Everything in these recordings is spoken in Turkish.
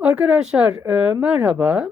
Arkadaşlar e, merhaba.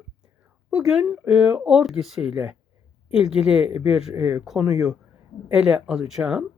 Bugün e, orgisiyle ilgili bir e, konuyu ele alacağım.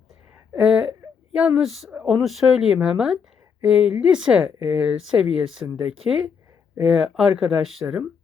E, yalnız onu söyleyeyim hemen. E, lise e, seviyesindeki e, arkadaşlarım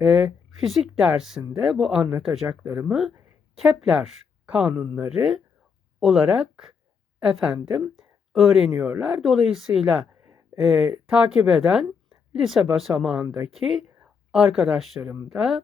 e, fizik dersinde bu anlatacaklarımı Kepler kanunları olarak efendim öğreniyorlar. Dolayısıyla e, takip eden lise basamağındaki arkadaşlarım da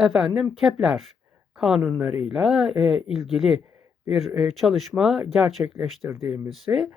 efendim Kepler kanunlarıyla e, ilgili bir e, çalışma gerçekleştirdiğimizi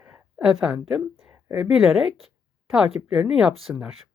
efendim e, bilerek takiplerini yapsınlar.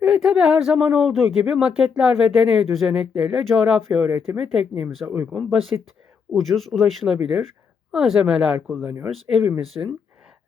E, tabii her zaman olduğu gibi maketler ve deney düzenekleriyle coğrafya öğretimi tekniğimize uygun, basit, ucuz, ulaşılabilir malzemeler kullanıyoruz. Evimizin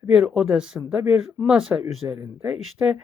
bir odasında bir masa üzerinde işte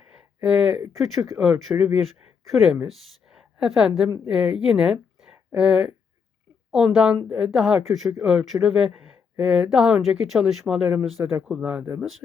küçük ölçülü bir küremiz. Efendim yine ondan daha küçük ölçülü ve daha önceki çalışmalarımızda da kullandığımız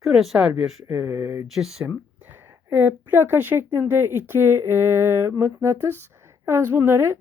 küresel bir cisim. Plaka şeklinde iki mıknatıs. Yalnız bunları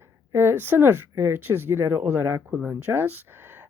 sınır çizgileri olarak kullanacağız.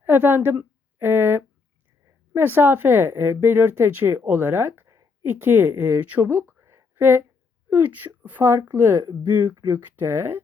Efendim mesafe belirteci olarak iki çubuk ve üç farklı büyüklükte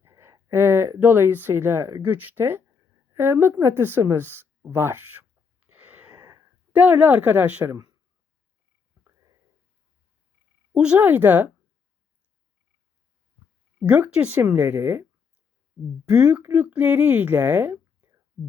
e, dolayısıyla güçte e, mıknatısımız var. Değerli arkadaşlarım, uzayda gök cisimleri büyüklükleriyle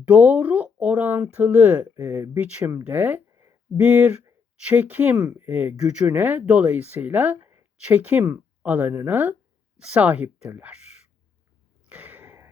doğru orantılı e, biçimde bir çekim e, gücüne dolayısıyla çekim alanına sahiptirler.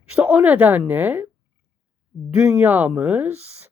İşte o nedenle dünyamız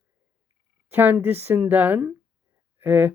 kendisinden e,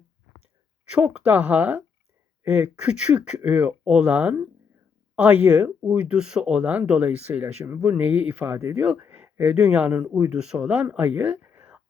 çok daha e, küçük e, olan ayı uydusu olan dolayısıyla şimdi bu neyi ifade ediyor? E, dünyanın uydusu olan ayı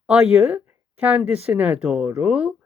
ayı kendisine doğru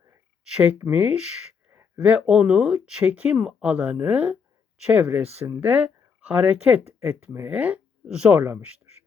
çekmiş ve onu çekim alanı çevresinde hareket etmeye zorlamıştır.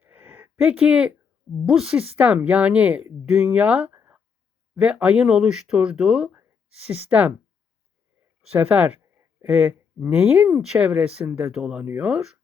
Peki bu sistem yani dünya ve ayın oluşturduğu sistem bu sefer e, neyin çevresinde dolanıyor?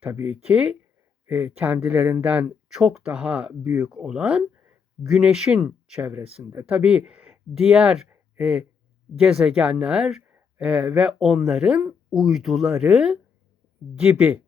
Tabii ki e, kendilerinden çok daha büyük olan güneşin çevresinde. Tabii diğer e, gezegenler e, ve onların uyduları gibi.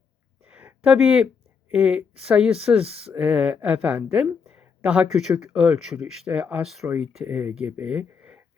Tabii e, sayısız e, efendim daha küçük ölçülü işte asteroid e, gibi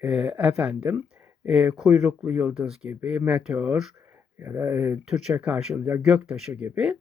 e, efendim e, kuyruklu yıldız gibi meteor ya da e, Türkçe karşılığında göktaşı gibi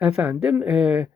efendim e,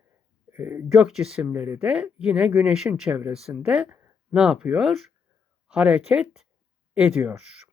e, gök cisimleri de yine güneşin çevresinde ne yapıyor? Hareket ediyor.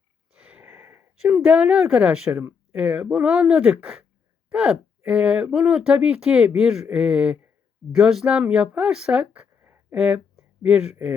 Şimdi değerli arkadaşlarım e, bunu anladık. Da, e, bunu tabii ki bir e, gözlem yaparsak e, bir e,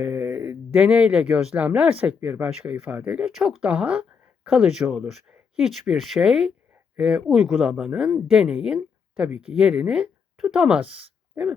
deneyle gözlemlersek bir başka ifadeyle çok daha kalıcı olur. Hiçbir şey e, uygulamanın, deneyin tabii ki yerini tutamaz. Değil mi?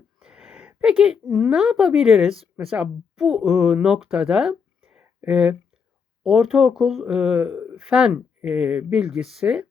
Peki ne yapabiliriz? Mesela bu e, noktada e, ortaokul e, fen e, bilgisi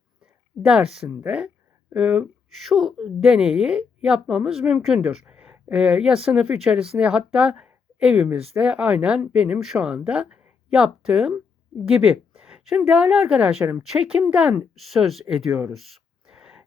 dersinde e, şu deneyi yapmamız mümkündür. E, ya sınıf içerisinde hatta evimizde aynen benim şu anda yaptığım gibi. Şimdi değerli arkadaşlarım çekimden söz ediyoruz.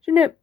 Şimdi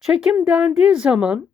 çekim dendiği zaman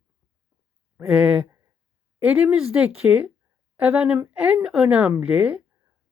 e, elimizdeki efendim en önemli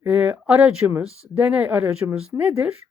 e, aracımız, deney aracımız nedir?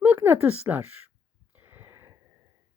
Mıknatıslar.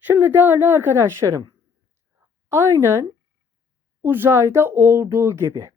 Şimdi değerli arkadaşlarım, aynen uzayda olduğu gibi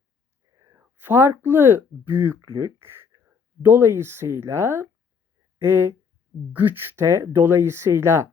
farklı büyüklük dolayısıyla e, güçte dolayısıyla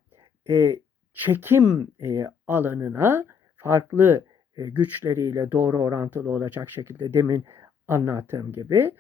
e, çekim e, alanına farklı e, güçleriyle doğru orantılı olacak şekilde demin anlattığım gibi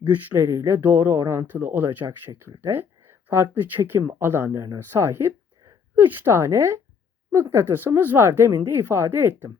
güçleriyle doğru orantılı olacak şekilde farklı çekim alanlarına sahip üç tane mıknatısımız var. Demin de ifade ettim.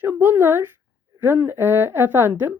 Şimdi bunların e, efendim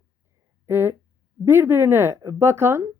e, birbirine bakan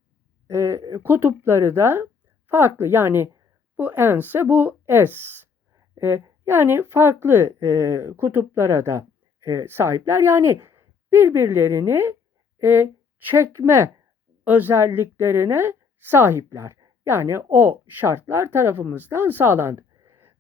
e, kutupları da farklı. Yani bu N'se bu S. E, yani farklı e, kutuplara da e, sahipler. Yani birbirlerini e, çekme özelliklerine sahipler. Yani o şartlar tarafımızdan sağlandı.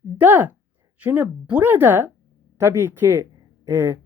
Da şimdi burada tabii ki e,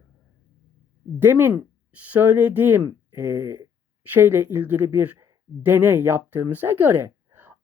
demin söylediğim e, şeyle ilgili bir deney yaptığımıza göre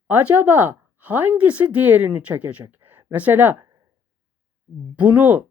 acaba hangisi diğerini çekecek? Mesela bunu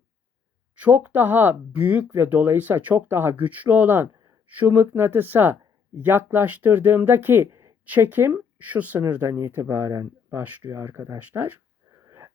çok daha büyük ve dolayısıyla çok daha güçlü olan şu mıknatısa yaklaştırdığımdaki çekim şu sınırdan itibaren başlıyor arkadaşlar.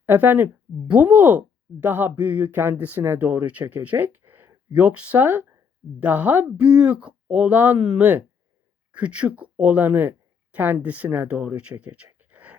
Efendim bu mu daha büyüğü kendisine doğru çekecek yoksa daha büyük olan mı küçük olanı kendisine doğru çekecek?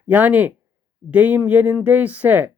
Yani deyim yerindeyse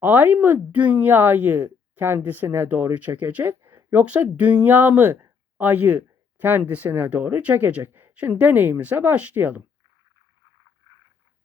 ay mı dünyayı kendisine doğru çekecek yoksa dünya mı ayı kendisine doğru çekecek? Şimdi deneyimize başlayalım.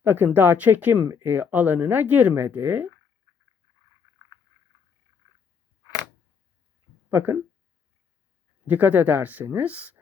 Bakın daha çekim e, alanına girmedi. Bakın dikkat ederseniz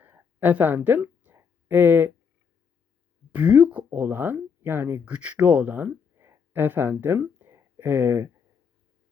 efendim e, büyük olan yani güçlü olan efendim e,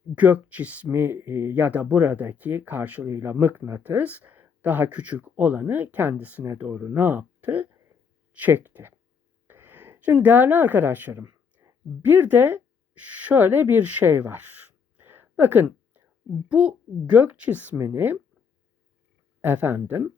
gök cismi e, ya da buradaki karşılığıyla mıknatıs daha küçük olanı kendisine doğru ne yaptı? Çekti. Şimdi değerli arkadaşlarım, bir de şöyle bir şey var. Bakın bu gök cismini efendim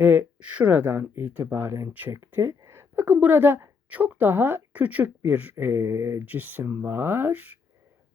e, şuradan itibaren çekti. Bakın burada çok daha küçük bir e, cisim var.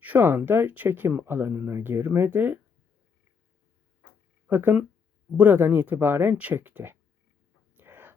Şu anda çekim alanına girmedi. Bakın buradan itibaren çekti.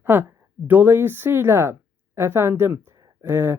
Ha, dolayısıyla efendim e,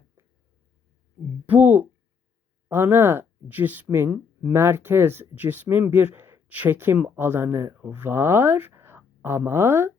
bu ana cismin, merkez cismin bir çekim alanı var ama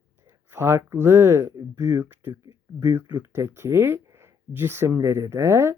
farklı büyüklük, büyüklükteki cisimleri de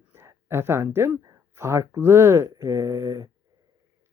efendim farklı e,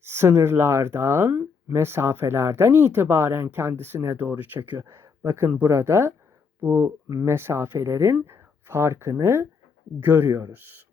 sınırlardan, mesafelerden itibaren kendisine doğru çekiyor. Bakın burada bu mesafelerin farkını görüyoruz.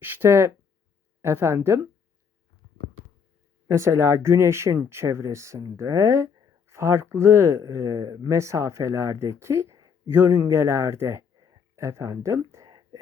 İşte efendim mesela güneşin çevresinde farklı e, mesafelerdeki yörüngelerde efendim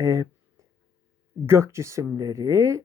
e, gök cisimleri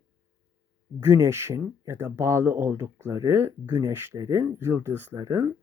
güneşin ya da bağlı oldukları güneşlerin, yıldızların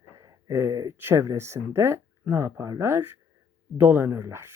e, çevresinde ne yaparlar? Dolanırlar.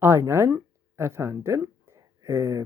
Aynen efendim e,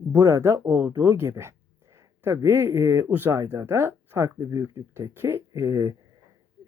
burada olduğu gibi. Tabi e, uzayda da farklı büyüklükteki e,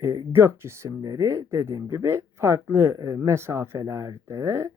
e, gök cisimleri dediğim gibi farklı e, mesafelerde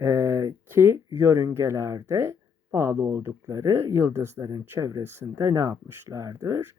e, ki yörüngelerde bağlı oldukları yıldızların çevresinde ne yapmışlardır?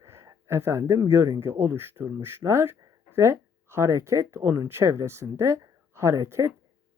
Efendim yörünge oluşturmuşlar ve hareket onun çevresinde hareket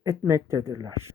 etmektedirler.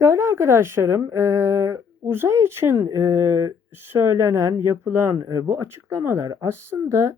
Değerli arkadaşlarım, e, uzay için e, söylenen, yapılan e, bu açıklamalar aslında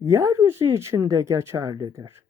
yeryüzü için de geçerlidir.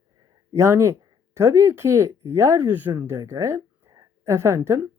Yani tabii ki yeryüzünde de efendim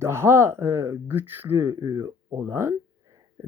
daha e, güçlü e, olan,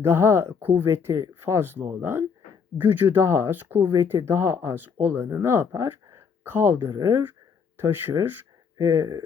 daha kuvveti fazla olan, gücü daha az, kuvveti daha az olanı ne yapar? Kaldırır, taşır,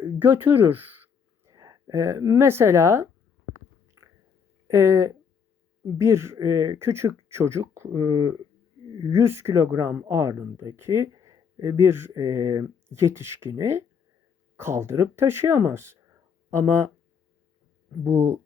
götürür. Mesela bir küçük çocuk 100 kilogram ağırlığındaki bir yetişkini kaldırıp taşıyamaz. Ama bu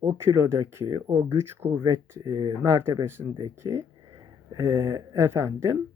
o kilodaki, o güç kuvvet e, mertebesindeki e, efendim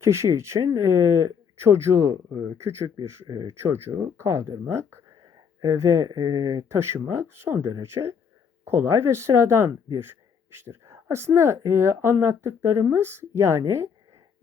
kişi için e, çocuğu, e, küçük bir e, çocuğu kaldırmak e, ve e, taşımak son derece kolay ve sıradan bir iştir. Aslında e, anlattıklarımız yani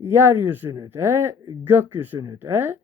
yeryüzünü de gökyüzünü de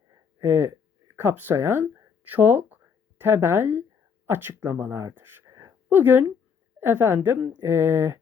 e, kapsayan çok temel açıklamalardır. Bugün efendim e,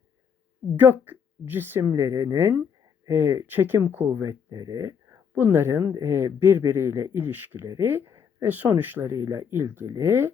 gök cisimlerinin e, çekim kuvvetleri, bunların e, birbiriyle ilişkileri ve sonuçlarıyla ilgili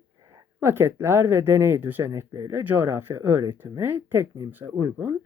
maketler ve deney düzenekleriyle coğrafya öğretimi tekniğimize uygun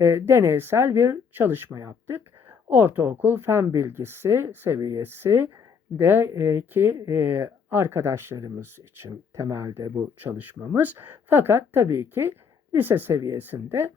e, deneysel bir çalışma yaptık. Ortaokul fen bilgisi seviyesi de e, ki e, arkadaşlarımız için temelde bu çalışmamız. Fakat tabii ki lise seviyesinde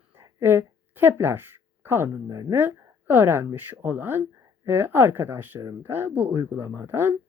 e, Kepler kanunlarını öğrenmiş olan e, arkadaşlarım da bu uygulamadan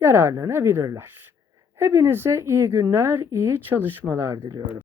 yararlanabilirler. Hepinize iyi günler, iyi çalışmalar diliyorum.